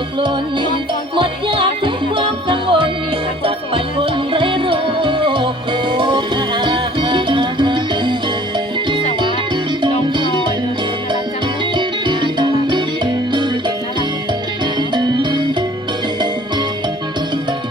สุขล้นหมดยากถึงความกังวลจากปันคนไร้โรคโรค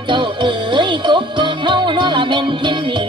เจ้าเอ๋ยกบกอเฮาเนาะละเม็นทินนี่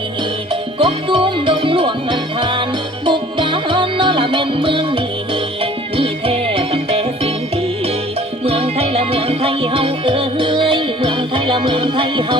กบตุ้มดงหลวงนันทาน บุกดาหารเนาะละเม็นเมืองนี้ เมืองไทยเฮา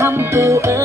ทำปูเอ๋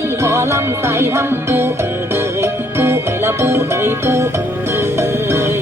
ยหมอลำใส่ทำปูเอ๋ยปูเอ๋ยละปูเอ๋ยปูเอ๋ย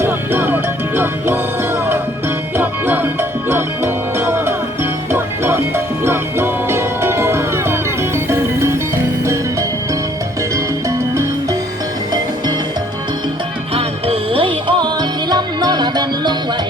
ท่านเอ๋ยอ้อที่ลำน้อละแม่นลงไว้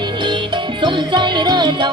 สมใจเด้อเจ้า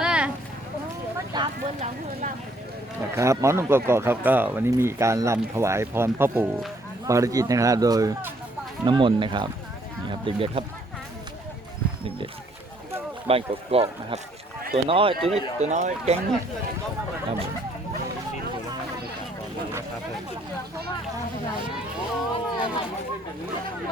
มนะครับหมอหนุ่มกอกครับก็วันนี้มีการลำถวายพรพ่อปู่ปาริจิตนะครับ โดยน้ำมนต์นะครับนี่ครับเด็กๆครับเด็กๆบ้านกอกๆนะครับ ตัวน้อยตัวนี้ตัวน้อยแก๊งนี้ครับผม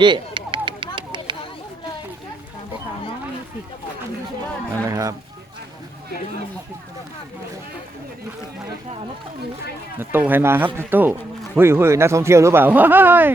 กี้ นั่นแหละครับนักตู้ใครมาครับนักตู้หุยหุยนักท่องเที่ยวหรือเปล่าว้าย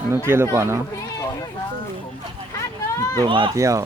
นักท่องเที่ยวหรือเปล่าเนาะตู้มาเที่ยว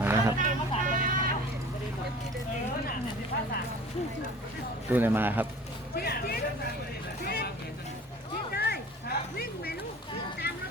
มาแล้วครับตู้ไหนมาครับ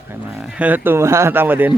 ครมาตู้มาตามประเด็น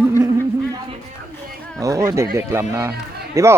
โอ้ เด็กๆลำเนาะปีโป้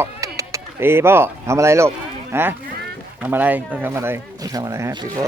ปีโป้ทำอะไรลูก ฮะทำอะไร ต้องทำอะไร ต้องทำอะไรฮะปีโป้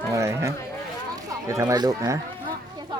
ทำอะไรฮะ จะทำอะไรลูกฮะ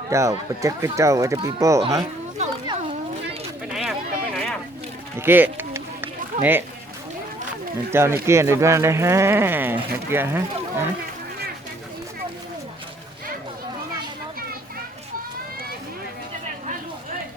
เจ้าประจักษ์เจ้าว่าจะปีโป้ฮะ ไปไหนอะ จะไปไหนอะ นิกกี้นี่นี่เจ้านิกกี้เลยด้วยนะฮะนิกกี้ฮะ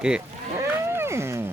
ฮะกี้อืม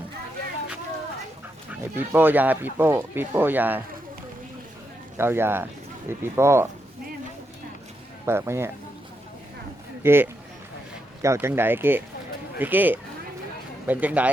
ไอปีโป้ยาปีโป้ปีโป้ยาเจ้ายาไอปีโป้เปิดไหมเนี่ยเกเจ้าจังไดเก้เกเกเป็นจังได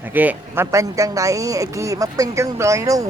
ไอเกมันเป็นจังไดไอ้กีมันเป็นจังไดลูก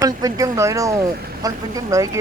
มันเป็นจังไดลูกมันเป็นจังไดเก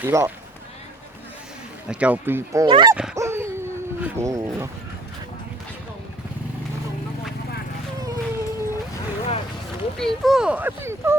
ปีโป้ ไอ้เจ้าปีโป้โอ้ปีโป้ปีโป้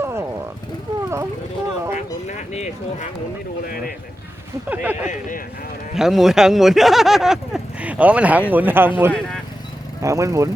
ปีโป้ร้องปีโป้ร้องหางหมุนนะนี่โชว์หางหมุนให้ดูเลยเนี่ยหางหมุนหางหมุนอ๋อมันหางหมุนหางหมุนหางมันหมุน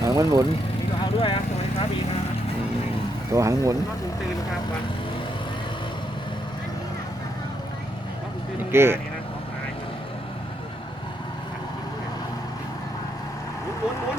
หางมันหมุนตัวหางหมุนตัวันมางหมุนหมุ น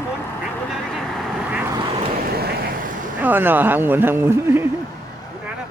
หมุนหางหมุนเลยนี่หางหางอ๋อเนาะหางหมุนหางหมุนหมุนหางแล้ว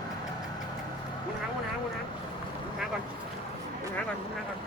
หมุนหางหมุนหางหมุนหางหมุนหางก่อนหมุนหางก่อนหมุนหางก่อน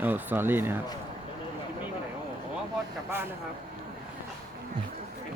โอ้สอรี่นะครับมีไปไหนอ๋อพ่อกลับบ้านนะครับ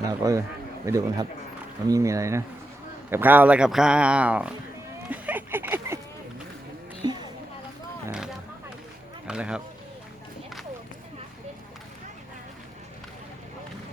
เราก็ไปดูกันครับว่ามีมีอะไรนะ กับข้าวอะไรกับข้าว เอาละครับ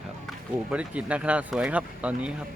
ครับปู่บริจิตนะครับสวยครับ ตอนนี้ครับ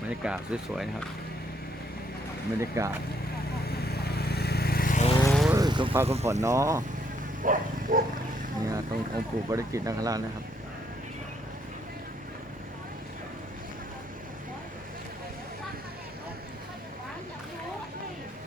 บรรยากาศสวยๆนะครับบรรยากาศโอ้ยคุณฟ้าคุณฝนเนาะเนี่ยตรงองค์ปู่บริจิตนาคราชนะครับ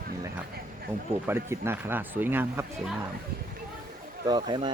นี่แหละครับองค์ปู่ปริจิตนาคราชสวยงามครับสวยงาม ก็ใครมา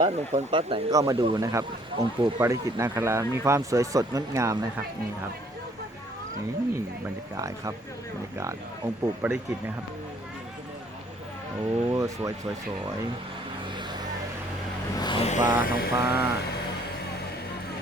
บ้านลุงพลป้าแต่งก็มาดูนะครับ องค์ปู่ปาริจิตนาคราชมีความสวยสดงดงามนะครับนี่ครับนี่บรรยากาศครับบรรยากาศองค์ปู่ปาริจิตนะครับ โอ้สวยสวยสวยท้องฟ้าท้องฟ้า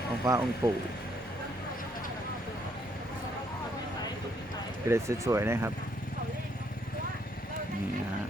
ท้องฟ้าองค์ปู่เกรดสวยๆนะครับ นี่นะฮะ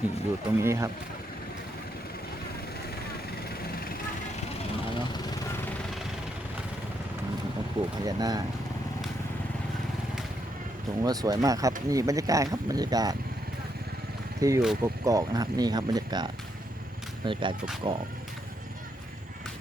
นี่อยู่ตรงนี้ครับมาเนาะองค์ปู่พญานาคถุงก็สวยมากครับ นี่บรรยากาศครับบรรยากาศ ที่อยู่กกอกนะครับ นี่ครับบรรยากาศบรรยากาศกกอก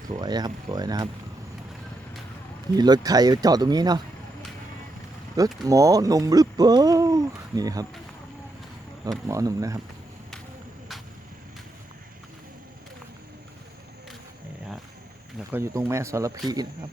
สวยครับสวยนะครับมีรถใครจอดตรงนี้เนาะรถหมอหนุ่มหรือเปล่านี่ครับรถหมอหนุ่มนะครับนี่ฮะ แล้วก็อยู่ตรงแม่สารพีนะครับ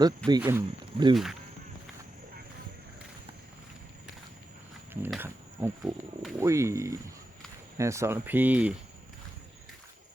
รถ BMW นี่นะครับองค์ปู่แม่สารพี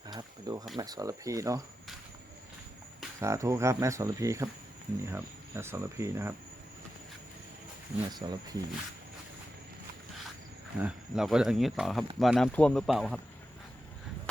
นะครับไปดูครับแม่สารพีเนาะสาธุครับแม่สารพีครับนี่ครับแม่สารพีนะครับแม่สารพีนะเราก็อย่างนี้ต่อครับว่าน้ำท่วมหรือเปล่าครับ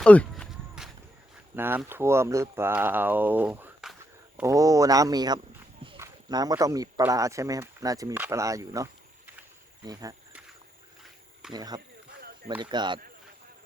เอ้ย น้ำท่วมหรือเปล่า โอ้น้ำมีครับ น้ำก็ต้องมีปลาใช่ไหมครับ น่าจะมีปลาอยู่เนาะ นี่ฮะ นี่ครับ บรรยากาศ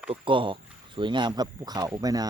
กกอกสวยงามครับภูเขาแม่น้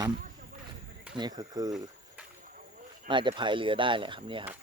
ำนี่ก็คือ น่าจะพายเรือได้เลยครับเนี่ยครับ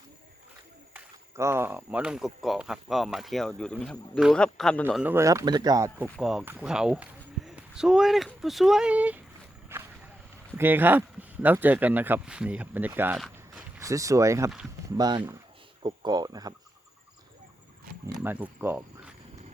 ก็หมอนุ่มกกอกครับ ก็มาเที่ยวอยู่ตรงนี้ครับ ดูครับข้ามถนนนู้นเลยครับ บรรยากาศกกอกภูเขา สวยเลยครับสวย เคครับ แล้วเจอกันนะครับ นี่ครับบรรยากาศสวยๆครับ บ้านกกอกนะครับนี่บ้านกกอก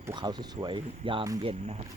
ภูเขาสวยๆยามเย็นนะครับ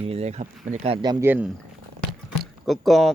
นี่เลยครับบรรยากาศยามเย็นกกอก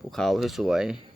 ภูเขาสวยๆ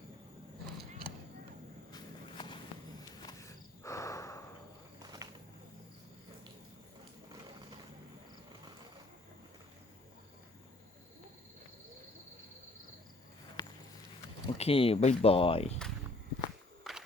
เคบายบาย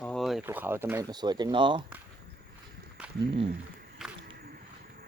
โอ้ยภูเขาทำไมมันสวยจังเนาะอืม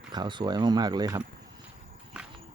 ภูเขาสวยมากๆเลยครับ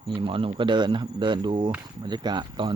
นี่หมอหนุ่มก็เดินนะครับ เดินดูบรรยากาศตอน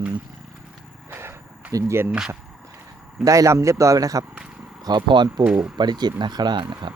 เย็นๆนะครับ ได้ลำเรียบร้อยไปแล้วครับ ขอพรปู่ปริจิตรนาคราชนะครับ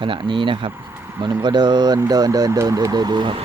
ขณะนี้นะครับ หมอหนุ่มก็เดินเดินเดินเดินเดินเดินดูครับ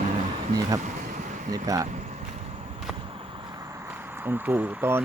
อ่านี่ครับบรรยากาศ องค์ปู่ตอน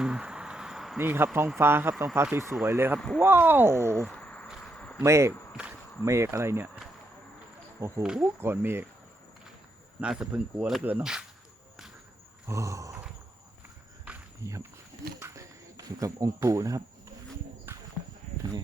นี่ครับท้องฟ้าครับท้องฟ้าสวยๆเลยครับ ว้าว เมฆเมฆอะไรเนี่ย โอ้โหก่อนเมฆน่าสะพึงกลัวแล้วเกินเนาะโอ้นี่ครับอยู่กับองค์ปู่นะครับนี่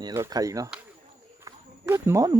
นี่รถใครอีกเนาะรถมอน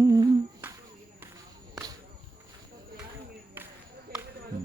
อืม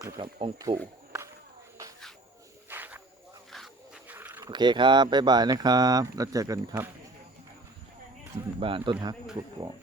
อยู่ กับองค์ปู่ โอเคครับบ๊ายบายนะครับ แล้วเจอกันครับ บ้านต้นฮักกกอก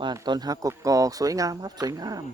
บ้านต้นฮักกกอกสวยงามครับ สวยงาม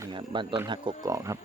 นี่ครับบ้านต้นฮักกกอกครับ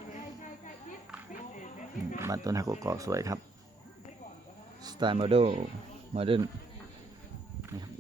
บ้านต้นฮักกกอกสวยครับสไตล์โมเดลโมเดิร์น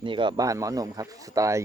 นี่ก็บ้านหมอหนุ่มครับ สไตล์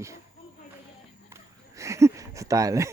ไตล์เลย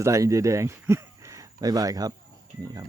สไตล์อินเดียแดงบายบายครับ นี่ครับ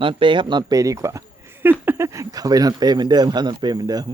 นอนเปครับ นอนเปดีกว่า เข้าไปนอนเปเหมือนเดิมครับ นอนเปเหมือนเดิม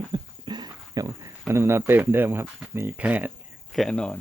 ครับมันนอนเปเหมือนเดิมครับ นี่แค่แค่นอน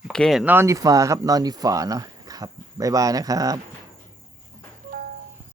โอเค นอนดีฝ่าครับ นอนดีฝ่าเนาะครับบายบายนะครับ